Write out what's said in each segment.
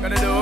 Gotta do.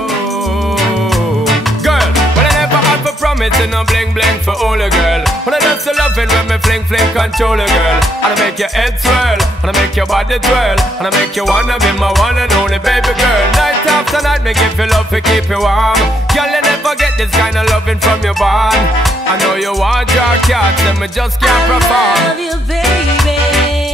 Girl, well I never had for promising no bling bling for all a girl. When I just loving when me fling fling control a girl. And I make your head swirl, and I make your body twirl, and I make you wanna be my one and only baby girl. Night after night, me give you love to keep you warm. Girl, you never get this kind of loving from your bond. I know you want your cats, and me just can't perform. I love you, baby.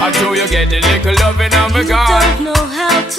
I know you get the little loving of a You don't know how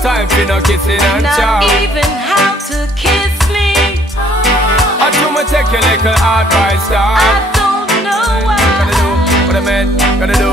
time for no kissing and Not even how to kiss me. I do me take your little advice, I don't know Gotta do what a man gotta do.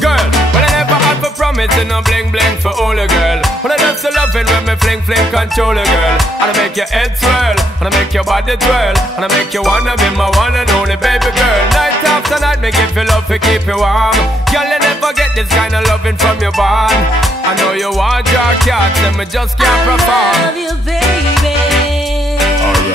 Girl, well I never had for promising no bling bling for all a girl. When I just loving when me fling fling control a girl. And I make your head swirl, and I make your body twirl, and I make you wanna be my one and only baby girl. Night after night, me give you love to keep you warm. Girl, you never get this kind of loving from your bond. I know you want your cat, and me just can't I perform. love you, baby.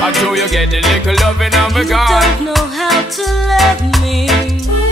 I do you get the little loving of a You don't know how to love me.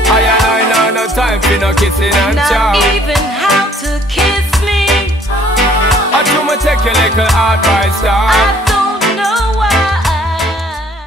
I and I know no time for no kissing and Not chow. even how to kiss me. I do me take your little advice, dog. I